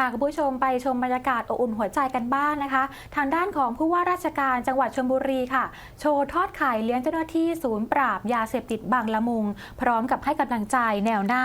พาคุณผู้ชมไปชมบรรยากาศอบอุ่นหัวใจกันบ้างนะคะ ทางด้านของผู้ว่าราชการจังหวัดชลบุรีค่ะ โชว์ทอดไข่เลี้ยงเจ้าหน้าที่ศูนย์ปราบยาเสพติดบางละมุง พร้อมกับให้กำลังใจแนวหน้า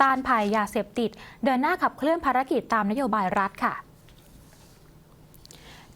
ต้านภัยยาเสพติด เดินหน้าขับเคลื่อนภารกิจตามนโยบายรัฐค่ะ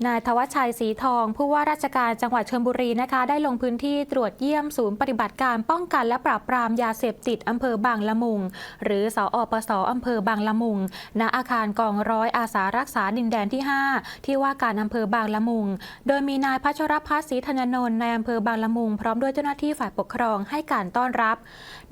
นายธวัชชัยศรีทองผู้ว่าราชการจังหวัดชลบุรีนะคะ ได้ลงพื้นที่ตรวจเยี่ยมศูนย์ปฏิบัติการป้องกันและปราบปรามยาเสพติดอำเภอบางละมุง หรือสออปสอำเภอบางละมุง ณอาคารกองร้อยอาสารักษาดินแดนที่ 5 ที่ว่าการอำเภอบางละมุง โดยมีนายพัชรพัฒน์ศรีธัญนนท์ในอำเภอบางละมุง พร้อมด้วยเจ้าหน้าที่ฝ่ายปกครองให้การต้อนรับ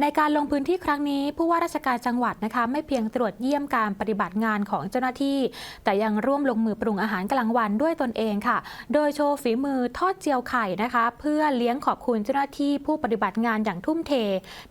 ในการลงพื้นที่ครั้งนี้ ผู้ว่าราชการจังหวัดนะคะ ไม่เพียงตรวจเยี่ยมการปฏิบัติงานของเจ้าหน้าที่ แต่ยังร่วมลงมือปรุงอาหารกลางวันด้วยตนเองค่ะ โดยโชว์ฝีมือทอดเจียวไข่นะคะ เพื่อเลี้ยงขอบคุณเจ้าหน้าที่ผู้ปฏิบัติงานอย่างทุ่มเท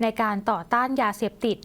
ในการต่อต้านยาเสพติด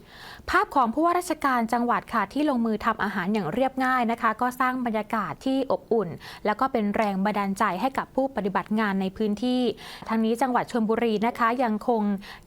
ภาพของผู้ว่าราชการจังหวัดค่ะที่ลงมือทำอาหารอย่างเรียบง่ายนะคะ ก็สร้างบรรยากาศที่อบอุ่น แล้วก็เป็นแรงบันดาลใจให้กับผู้ปฏิบัติงานในพื้นที่ทั้งนี้จังหวัดชลบุรีนะคะยังคง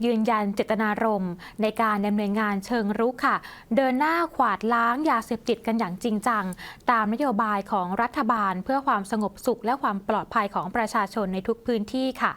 ยืนยันเจตนารมณ์ ในการดำเนินงานเชิงรุกค่ะ เดินหน้าขวาดล้างยาเสพติดกันอย่างจริงจัง ตามนโยบายของรัฐบาลเพื่อความสงบสุข และความปลอดภัยของประชาชนในทุกพื้นที่ค่ะ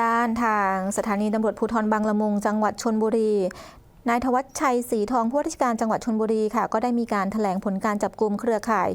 ด้านทางสถานีตำรวจภูธรบางละมุง จังหวัดชนบุรี นายธวัชชัยศรีทองผู้ว่าราชการจังหวัดชนบุรีค่ะ ก็ได้มีการถแถลงผลการจับกลุ่มเครือข่าย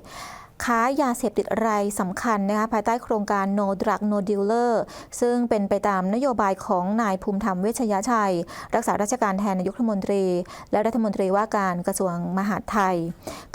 ค้ายาเสพติดรายสำคัญนะคะภายใต้โครงการ No Drug No Dealer ซึ่งเป็นไปตามนโยบายของนายภูมิธรรมเวชยชัย รักษาราชการแทนนายกรัฐมนตรี และรัฐมนตรีว่าการกระทรวงมหาดไทย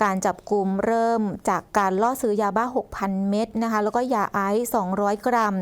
การจับกลุ่มเริ่มจากการล่อซื้อยาบ้า 6,000 เม็ดนะคะแล้วก็ยาไอซ์200 กรัม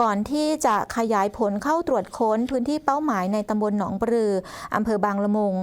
ก่อนที่จะขยายผลเข้าตรวจค้นพื้นที่เป้าหมายในตำบลหนองปลืออำเภอบางละมุง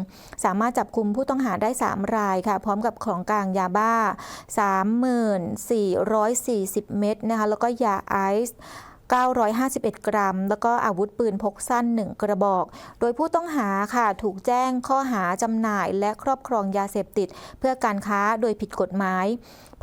สามารถจับกลุ่มผู้ต้องหาได้ 3 รายค่ะพร้อมกับของกลางยาบ้า1,440 เม็ดนะคะ แล้วก็ยาไอซ์ 951 กรัม แล้วก็อาวุธปืนพกสั้น 1 กระบอก โดยผู้ต้องหาค่ะถูกแจ้งข้อหาจำหน่ายและครอบครองยาเสพติด เพื่อการค้าโดยผิดกฎหมาย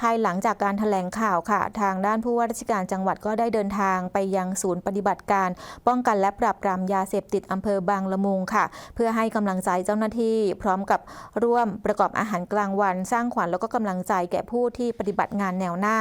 ภายหลังจากการถแถลงข่าวค่ะ ทางด้านผู้ว่าราชการจังหวัดก็ได้เดินทางไปยังศูนย์ปฏิบัติการ ป้องกันและปราบปรามยาเสพติดอำเภอบางละมุงค่ะ เพื่อให้กำลังใจเจ้าหน้าที่ พร้อมกับร่วมประกอบอาหารกลางวัน สร้างขวัญแล้วก็กำลังใจแก่ผู้ที่ปฏิบัติงานแนวหน้า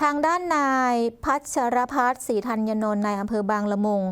ทางด้านนายพัชรพัฒน์ศรีธัญนนท์ในอำเภอบางละมุง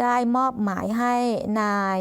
ได้มอบหมายให้นาย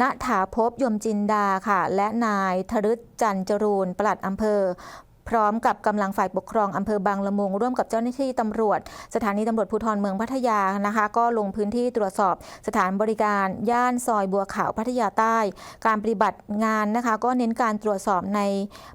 ณถาภพยมจินดาค่ะ และนายธรึษจันจรูนปลัดอำเภอ พร้อมกับกำลังฝ่ายปกครองอำเภอบางละมุง ร่วมกับเจ้าหน้าที่ตำรวจ สถานีตำรวจภูธรเมืองพัทยานะคะ ก็ลงพื้นที่ตรวจสอบสถานบริการ ย่านซอยบัวขาวพัทยาใต้ การปฏิบัติงานนะคะ ก็เน้นการตรวจสอบใน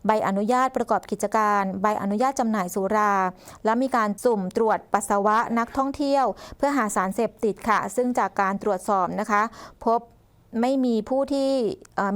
ใบอนุญาตประกอบกิจการ ใบอนุญาตจำหน่ายสุรา และมีการสุ่มตรวจปัสสาวะนักท่องเที่ยว เพื่อหาสารเสพติดค่ะ ซึ่งจากการตรวจสอบนะคะ พบ ไม่มีผู้ที่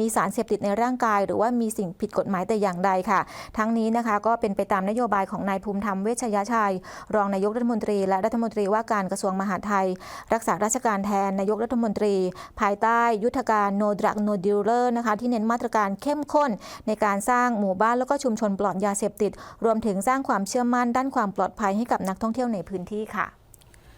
มีสารเสพติดในร่างกาย หรือว่ามีสิ่งผิดกฎหมายแต่อย่างใดค่ะ ทั้งนี้นะคะก็เป็นไปตามนโยบายของนายภูมิธรรมเวชยชัย รองนายกรัฐมนตรี และรัฐมนตรีว่าการกระทรวงมหาดไทย รักษาราชการแทนนายกรัฐมนตรี ภายใต้ยุทธการ No Drug No Dealer นะคะที่เน้นมาตรการเข้มข้น ในการสร้างหมู่บ้านแล้วก็ชุมชนปลอดยาเสพติด รวมถึงสร้างความเชื่อมั่นด้านความปลอดภัยให้กับนักท่องเที่ยวในพื้นที่ค่ะ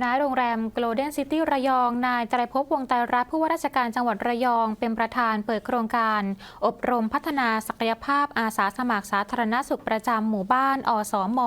นายโรงแรม Golden City ระยอง นายไตรภพวงไตรรัตน์ผู้ว่าราชการจังหวัดระยอง เป็นประธานเปิดโครงการ อบรมพัฒนาศักยภาพอาสาสมัครสาธารณสุขประจำหมู่บ้าน อสม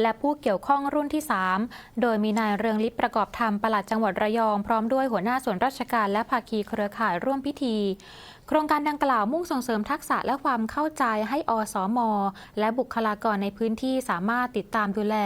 และผู้เกี่ยวข้องรุ่นที่ 3 โดยมีนายเรืองลิศประกอบธรรมปลัดจังหวัดระยอง พร้อมด้วยหัวหน้าส่วนราชการและภาคีเครือข่ายร่วมพิธีโครงการดังกล่าวมุ่งส่งเสริมทักษะและความเข้าใจให้อสมอและบุคลากรในพื้นที่สามารถติดตามดูแล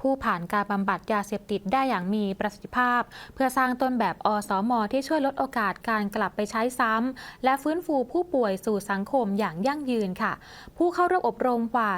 ผู้ผ่านการบำบัดยาเสพติดได้อย่างมีประสิทธิภาพ เพื่อสร้างต้นแบบอสมอที่ช่วยลดโอกาสการกลับไปใช้ซ้ำและฟื้นฟูผู้ป่วยสู่สังคมอย่างยั่งยืนค่ะ ผู้เข้าร่วมอบรมกว่า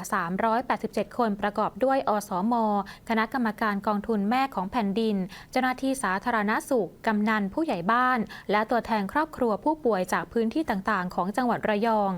387 คนประกอบด้วยอสมอคณะกรรมการกองทุนแม่ของแผ่นดิน เจ้าหน้าที่สาธารณสุขกำนันผู้ใหญ่บ้าน และตัวแทนครอบครัวผู้ป่วยจากพื้นที่ที่ต่างๆ ของจังหวัดระยอง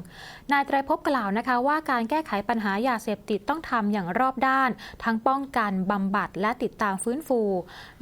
นายไตรภพกล่าวนะคะว่าการแก้ไขปัญหายาเสพติดต้องทำอย่างรอบด้าน ทั้งป้องกันบำบัดและติดตามฟื้นฟู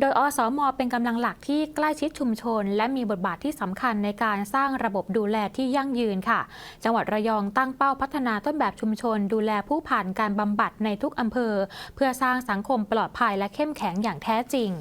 โดยอสมเป็นกำลังหลักที่ใกล้ชิดชุมชน และมีบทบาทที่สำคัญในการสร้างระบบดูแลที่ยั่งยืนค่ะ จังหวัดระยองตั้งเป้าพัฒนาต้นแบบชุมชน ดูแลผู้ผ่านการบำบัดในทุกอำเภอ เพื่อสร้างสังคมปลอดภัยและเข้มแข็งอย่างแท้จริง